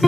Hey,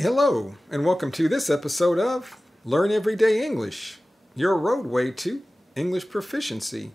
hello, and welcome to this episode of Learn Everyday English, your roadway to English proficiency.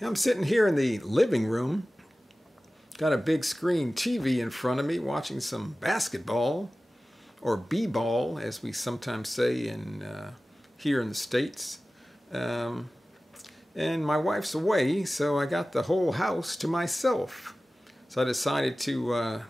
I'm sitting here in the living room, got a big screen TV in front of me watching some basketball, or b-ball, as we sometimes say in uh, here in the States. Um, and my wife's away, so I got the whole house to myself. So I decided to uh,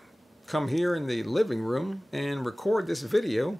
come here in the living room and record this video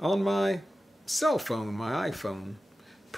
on my cell phone, my iPhone.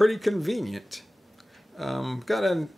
Pretty convenient. Um, got a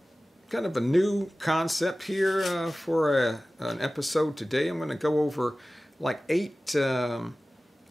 kind of a new concept here uh, for a, an episode today. I'm going to go over like eight um,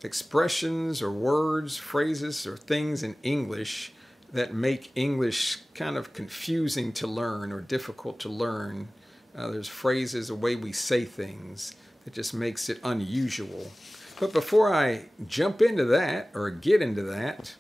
expressions or words, phrases, or things in English that make English kind of confusing to learn or difficult to learn. Uh, there's phrases, a way we say things that just makes it unusual. But before I jump into that or get into that,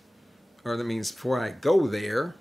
or that means before I go there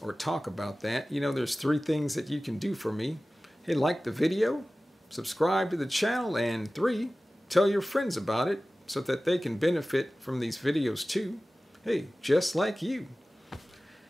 or talk about that, you know, there's three things that you can do for me. Hey, like the video, subscribe to the channel, and three, tell your friends about it so that they can benefit from these videos too. Hey, just like you.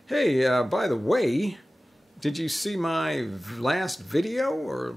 Hey, uh, by the way, did you see my last video or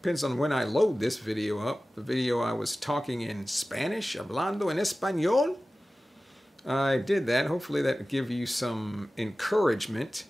Depends on when I load this video up. The video I was talking in Spanish, hablando en español. I did that. Hopefully that will give you some encouragement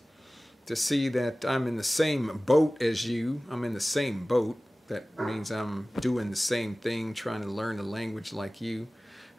to see that I'm in the same boat as you. I'm in the same boat. That means I'm doing the same thing, trying to learn the language like you.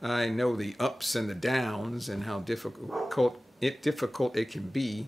I know the ups and the downs and how difficult it difficult it can be.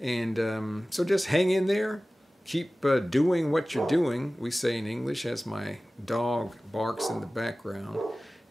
And um, so just hang in there keep uh, doing what you're doing, we say in English, as my dog barks in the background.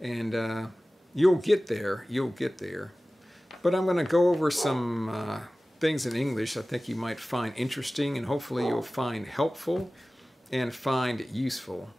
And uh, you'll get there. You'll get there. But I'm going to go over some uh, things in English I think you might find interesting and hopefully you'll find helpful and find useful.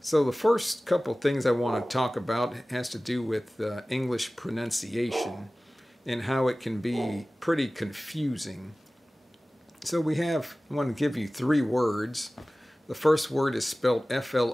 So the first couple things I want to talk about has to do with uh, English pronunciation and how it can be pretty confusing. So we have, I want to give you three words. The first word is spelled F-L-O-W-E-R.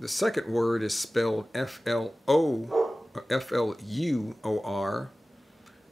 The second word is spelled F-L-O, F-L-U-O-R.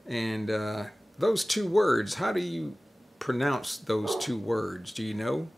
And uh, those two words, how do you pronounce those two words? Do you know?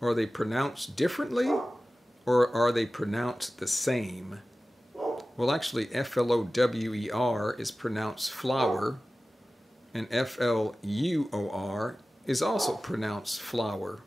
Are they pronounced differently or are they pronounced the same? Well, actually, F-L-O-W-E-R is pronounced flower and F-L-U-O-R is also pronounced flour.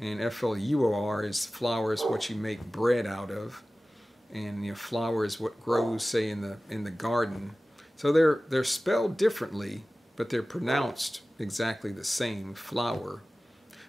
And F-L-U-O-R is flour is what you make bread out of. And you know, flower is what grows, say, in the in the garden. So they're they're spelled differently, but they're pronounced exactly the same, flour.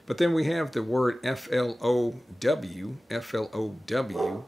But then we have the word F-L-O-W, F-L-O-W.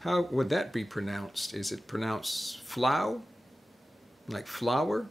How would that be pronounced? Is it pronounced flow, like flour?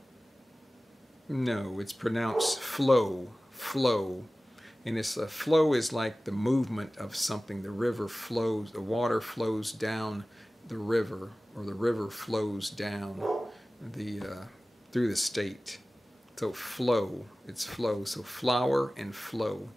No, it's pronounced flow, flow. And it's a flow is like the movement of something. The river flows, the water flows down the river, or the river flows down the uh, through the state. So flow, it's flow. So flower and flow.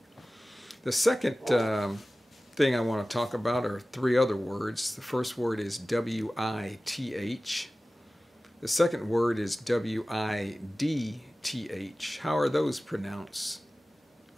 The second um, thing I want to talk about are three other words. The first word is W-I-T-H. The second word is W I D T H. How are those pronounced?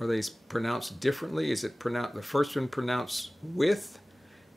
Are they pronounced differently? Is it pronounced the first one pronounced with,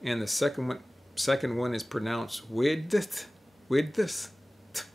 and the second one second one is pronounced with, with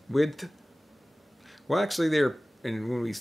with. Well, actually, they're and when we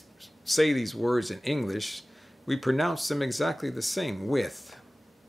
say these words in English, we pronounce them exactly the same. With,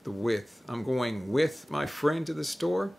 the with. I'm going with my friend to the store.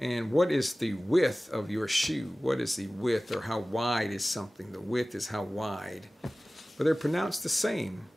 And what is the width of your shoe? What is the width or how wide is something? The width is how wide. But they're pronounced the same.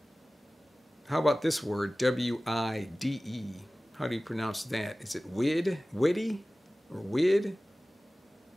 How about this word, W-I-D-E? How do you pronounce that? Is it wid, witty, or wid?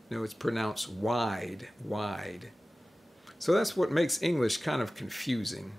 No, it's pronounced wide, wide. So that's what makes English kind of confusing.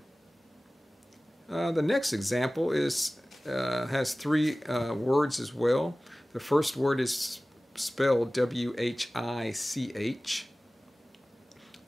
Uh, the next example is uh, has three uh, words as well. The first word is spelled W-H-I-C-H.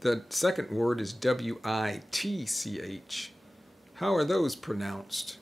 The second word is W-I-T-C-H. How are those pronounced?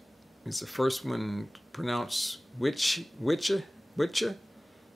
Is the first one pronounced witch, which, which, and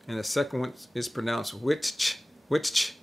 the second one is pronounced which, which.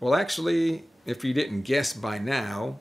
Well, actually, if you didn't guess by now,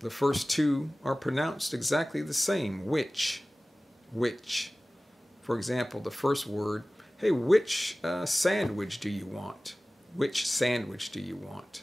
the first two are pronounced exactly the same. Which, which. For example, the first word, hey, which uh, sandwich do you want? Which sandwich do you want?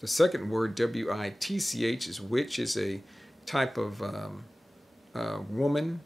The second word, W-I-T-C-H, is witch is a type of um, uh, woman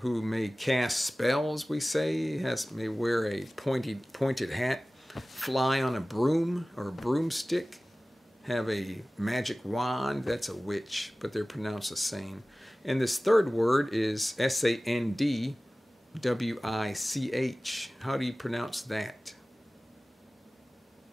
who may cast spells, we say, has may wear a pointed pointed hat, fly on a broom or a broomstick, have a magic wand. That's a witch, but they're pronounced the same. And this third word is S-A-N-D W-I-C-H. How do you pronounce that?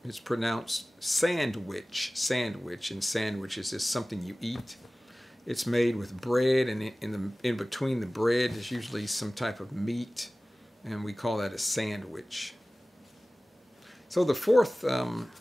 It's pronounced sandwich, sandwich, and sandwiches is something you eat. It's made with bread, and in, the in between the bread is usually some type of meat, and we call that a sandwich. So the fourth um,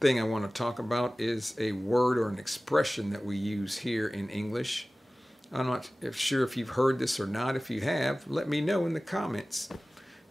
thing I want to talk about is a word or an expression that we use here in English. I'm not sure if you've heard this or not. If you have, let me know in the comments.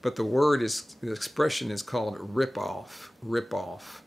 But the word is, the expression is called rip off, rip off.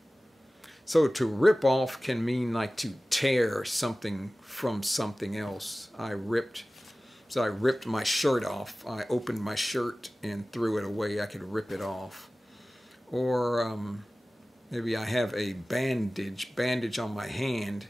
So to rip off can mean like to tear something from something else. I ripped, so I ripped my shirt off. I opened my shirt and threw it away. I could rip it off. Or um, maybe I have a bandage, bandage on my hand.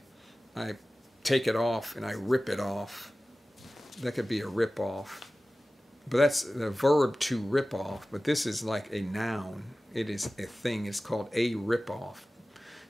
I take it off and I rip it off that could be a rip off. But that's the verb to rip off, but this is like a noun. It is a thing. It's called a rip off.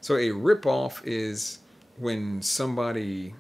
So a rip off is when somebody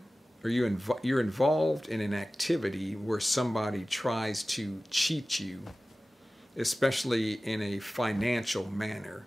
or you inv you're involved in an activity where somebody tries to cheat you, especially in a financial manner.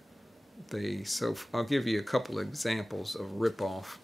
They so I'll give you a couple examples of rip off.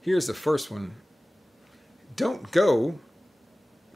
Here's the first one don't go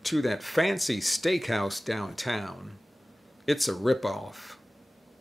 to that fancy steakhouse downtown. It's a ripoff.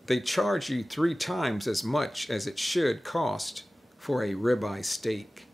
They charge you three times as much as it should cost for a ribeye steak.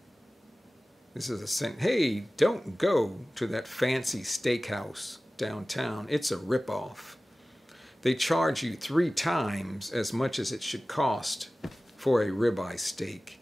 This is a sentence. Hey, don't go to that fancy steakhouse downtown. It's a ripoff. They charge you three times as much as it should cost for a ribeye steak.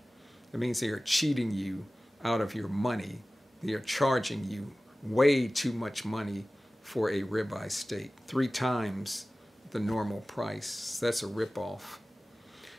That means they are cheating you out of your money they are charging you way too much money for a ribeye steak, three times the normal price. That's a ripoff.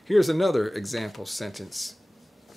Here's another example sentence.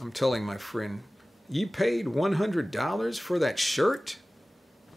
I'm telling my friend, you paid $100 for that shirt?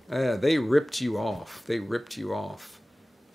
Uh, they ripped you off. They ripped you off.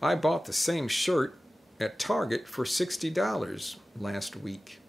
I bought the same shirt at Target for $60 last week.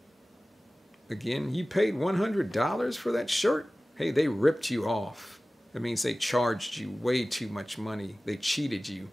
Again, you paid $100 for that shirt? hey, they ripped you off. That means they charged you way too much money. They cheated you.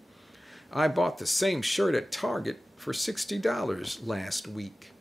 I bought the same shirt at Target for $60 last week.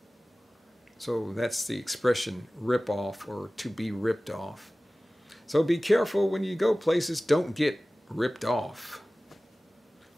So that's the expression rip off or to be ripped off. So be careful when you go places, don't get ripped off.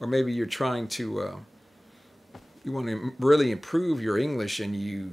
Or maybe you're trying to, uh, you want to really improve your English and you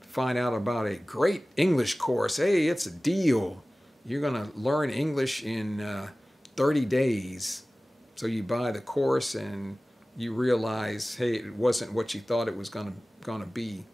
find out about a great English course. Hey, it's a deal you're going to learn English in uh, 30 days. So you buy the course and you realize, hey, it wasn't what you thought it was going to going to be,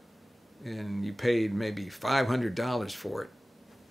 and you paid maybe $500 for it.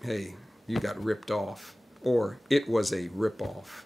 Hey, you got ripped off, or it was a ripoff.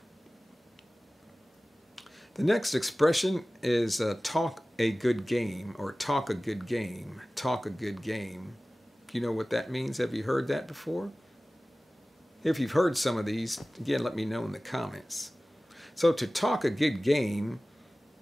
The next expression is uh, talk a good game or talk a good game. Talk a good game. You know what that means? Have you heard that before? If you've heard some of these, again, let me know in the comments. So to talk a good game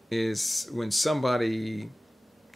is when somebody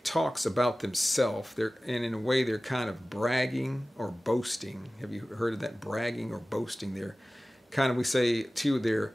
talks about themselves, they're and in a way they're kind of bragging or boasting. Have you heard of that bragging or boasting? They're kind of we say too they're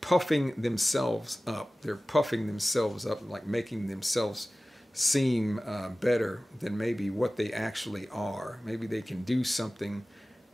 puffing themselves up. They're puffing themselves up, like making themselves seem uh, better than maybe what they actually are. Maybe they can do something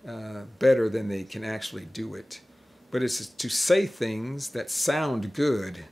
uh, better than they can actually do it. But it's to say things that sound good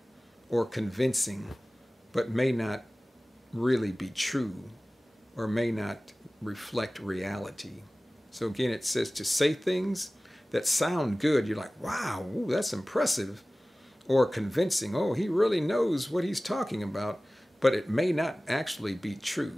or convincing, but may not really be true or may not reflect reality. So again, it says to say things that sound good. You're like, wow, ooh, that's impressive. Or convincing, oh, he really knows what he's talking about, but it may not actually be true.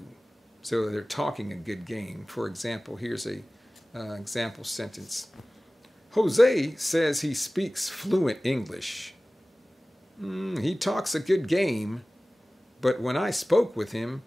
So they're talking a good game. For example, here's a uh, example sentence. Jose says he speaks fluent English. Mm, he talks a good game, but when I spoke with him,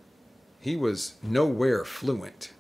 he was nowhere fluent.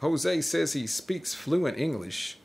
Jose says he speaks fluent English.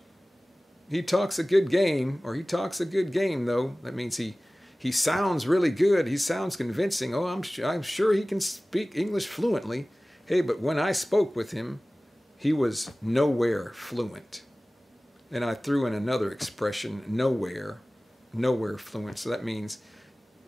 He talks a good game, or he talks a good game, though. That means he, he sounds really good. He sounds convincing. Oh, I'm, I'm sure he can speak English fluently. Hey, but when I spoke with him, he was nowhere fluent. And I threw in another expression, nowhere, nowhere fluent. So that means,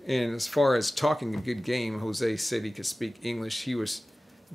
and as far as talking a good game, Jose said he could speak English. He was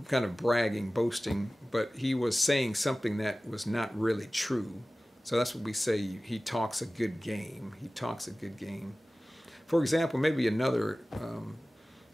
kind of bragging, boasting, but he was saying something that was not really true. So that's what we say he talks a good game. He talks a good game. For example, maybe another um,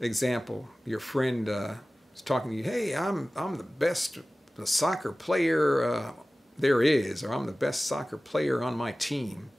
example, your friend uh, is talking to you, hey, I'm, I'm the best the soccer player uh, there is, or I'm the best soccer player on my team.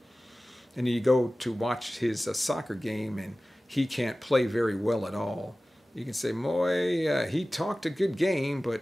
And you go to watch his uh, soccer game and he can't play very well at all. You can say, Moy, uh, he talked a good game, but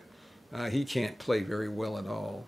uh, he can't play very well at all.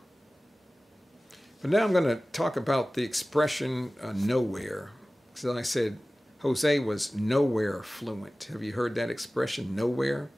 But now I'm going to talk about the expression uh, nowhere. So I said, Jose was nowhere fluent. Have you heard that expression, nowhere?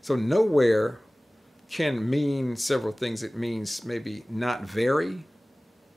So nowhere can mean several things. It means maybe not very,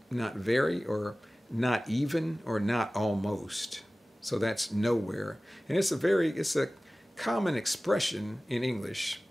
not very, or not even, or not almost. So that's nowhere. And it's a very, it's a common expression in English.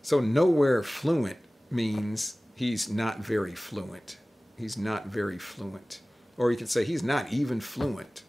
So nowhere fluent means he's not very fluent. He's not very fluent. Or you can say he's not even fluent.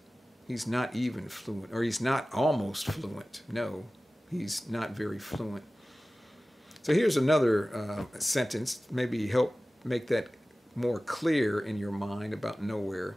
He's not even fluent. Or he's not almost fluent. No, he's not very fluent. So here's another uh, sentence, maybe help make that more clear in your mind about nowhere.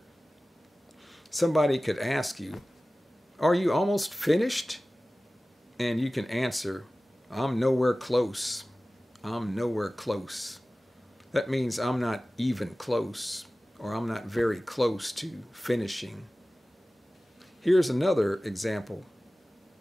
Somebody could ask you, Are you almost finished? And you can answer, I'm nowhere close. I'm nowhere close. That means I'm not even close, or I'm not very close to finishing. Here's another example.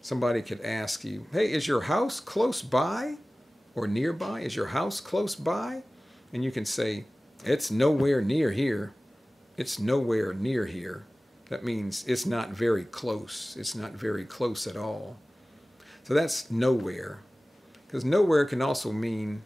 Somebody could ask you, Hey, is your house close by? Or nearby? Is your house close by? And you can say, it's nowhere near here. It's nowhere near here. That means it's not very close. It's not very close at all. So that's nowhere. Because nowhere can also mean,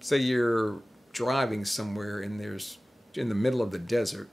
say you're driving somewhere and there's in the middle of the desert,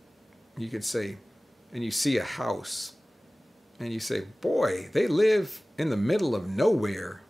you could say, and you see a house, and you say, boy, they live in the middle of nowhere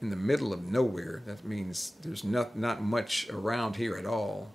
in the middle of nowhere. That means there's not, not much around here at all.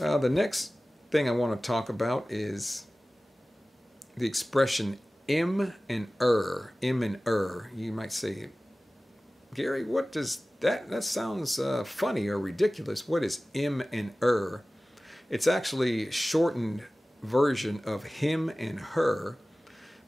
Uh, the next thing I want to talk about is the expression M and er. M and er. You might say, Gary, what does that, that sounds uh, funny or ridiculous. What is M and er? It's actually shortened version of him and her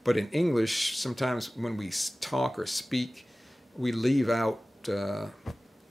but in English, sometimes when we talk or speak, we leave out uh,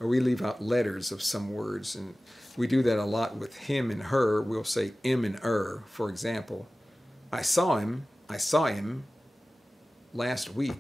or we leave out letters of some words, and we do that a lot with him and her. We'll say im and er, for example. I saw him. I saw him last week.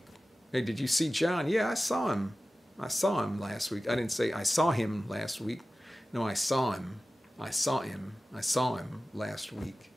Hey, did you see John? Yeah, I saw him. I saw him last week. I didn't say I saw him last week. No, I saw him. I saw him. I saw him last week.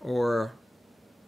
Or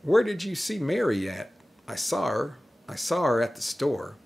where did you see Mary at? I saw her. I saw her at the store.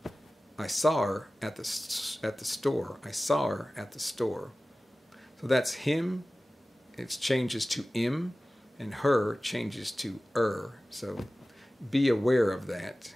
I saw her at the, at the store. I saw her at the store. So that's him. It changes to im, and her changes to er. So be aware of that.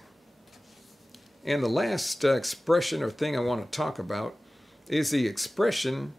And the last uh, expression or thing I want to talk about is the expression,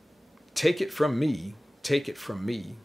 take it from me, take it from me.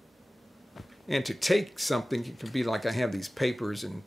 And to take something, it can be like I have these papers and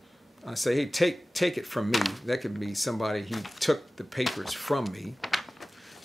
I say, hey, take, take it from me. That could be somebody, he took the papers from me.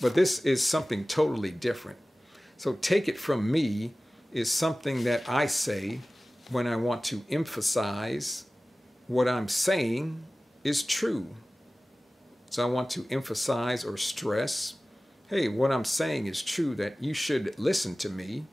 But this is something totally different. So take it from me is something that I say when I want to emphasize what I'm saying is true. So I want to emphasize or stress, hey, what I'm saying is true, that you should listen to me,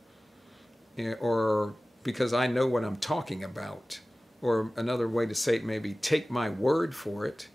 eh, or because I know what I'm talking about. Or another way to say it maybe take my word for it.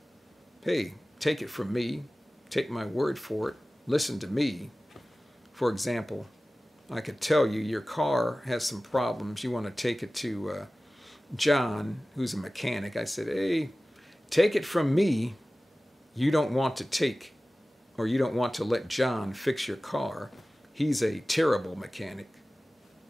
Hey, take it from me. Take my word for it. Listen to me. For example, I could tell you your car has some problems. You want to take it to uh, John, who's a mechanic. I said, hey, take it from me. You don't want to take, or you don't want to let John fix your car. He's a terrible mechanic.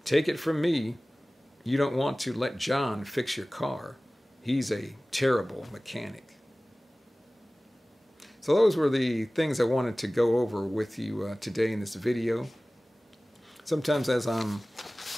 Take it from me. You don't want to let John fix your car. He's a terrible mechanic. So those were the things I wanted to go over with you uh, today in this video. Sometimes as I'm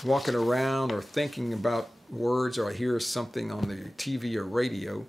walking around or thinking about words or I hear something on the TV or radio,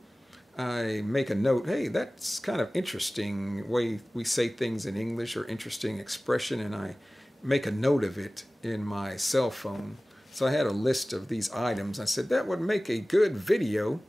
I make a note, hey, that's kind of interesting way we say things in English or interesting expression, and I make a note of it in my cell phone. So I had a list of these items. I said that would make a good video,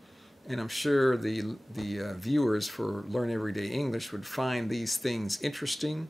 and I'm sure the the uh, viewers for Learn Everyday English would find these things interesting,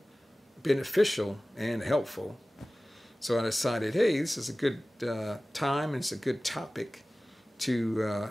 beneficial, and helpful. So I decided, hey, this is a good uh, time and it's a good topic to uh,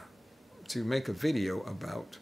to make a video about.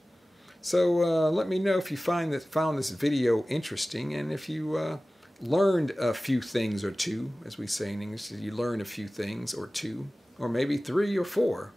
So uh, let me know if you find that found this video interesting and if you uh, learned a few things or two, as we say in English, you learn a few things or two, or maybe three or four,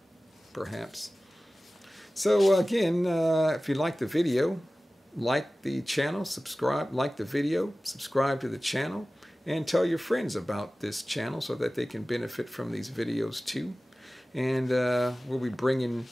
perhaps. So again, uh, if you like the video, like the channel, subscribe, like the video, subscribe to the channel, and tell your friends about this channel so that they can benefit from these videos too. And uh, we'll be bringing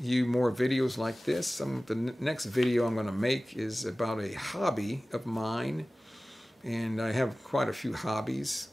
you more videos like this. The next video I'm going to make is about a hobby of mine and I have quite a few hobbies.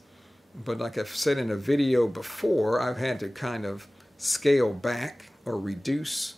But like I've said in a video before, I've had to kind of scale back or reduce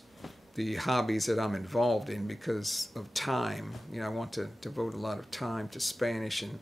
the hobbies that I'm involved in because of time. You know, I want to devote a lot of time to Spanish and,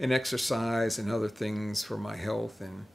and exercise and other things for my health. And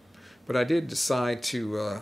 But I did decide to uh,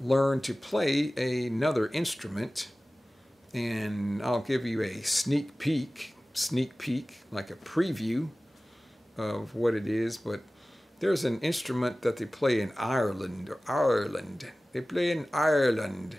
learn to play another instrument and I'll give you a sneak peek, sneak peek, like a preview of what it is, but there's an instrument that they play in Ireland or Ireland. They play in Ireland,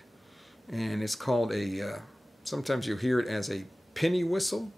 and it's called a. Uh, sometimes you hear it as a penny whistle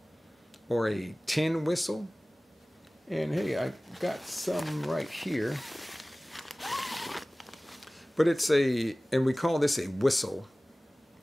or a tin whistle. And hey, I got some right here. But it's a, and we call this a whistle.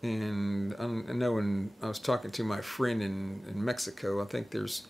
And I know when I was talking to my friend in, in Mexico, I think there's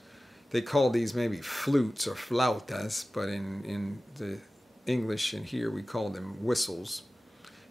they call these maybe flutes or flautas, but in, in the English and here we call them whistles.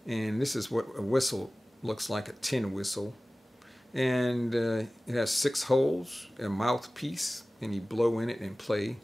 And this is what a whistle looks like, a tin whistle. And uh, it has six holes, a mouthpiece, and you blow in it and play.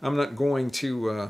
I'm not going to uh,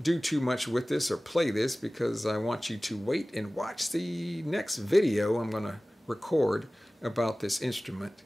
do too much with this or play this because I want you to wait and watch the next video I'm going to record about this instrument.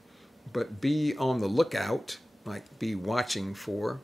But be on the lookout like be watching for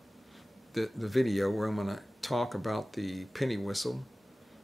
the, the video where I'm going to talk about the penny whistle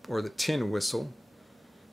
or the tin whistle.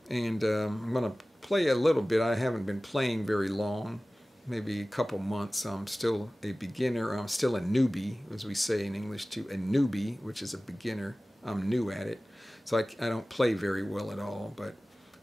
And um, I'm going to play a little bit. I haven't been playing very long, maybe a couple months. I'm still a beginner. I'm still a newbie, as we say in English, to a newbie, which is a beginner. I'm new at it. So I, I don't play very well at all, but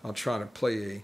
I'll try to play a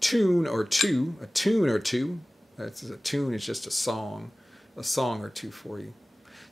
tune or two, a tune or two. That's a tune is just a song a song or two for you.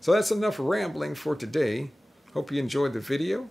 So that's enough rambling for today. Hope you enjoyed the video,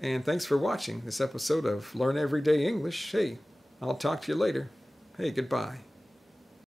and thanks for watching this episode of Learn Everyday English. Hey, I'll talk to you later. Hey, goodbye.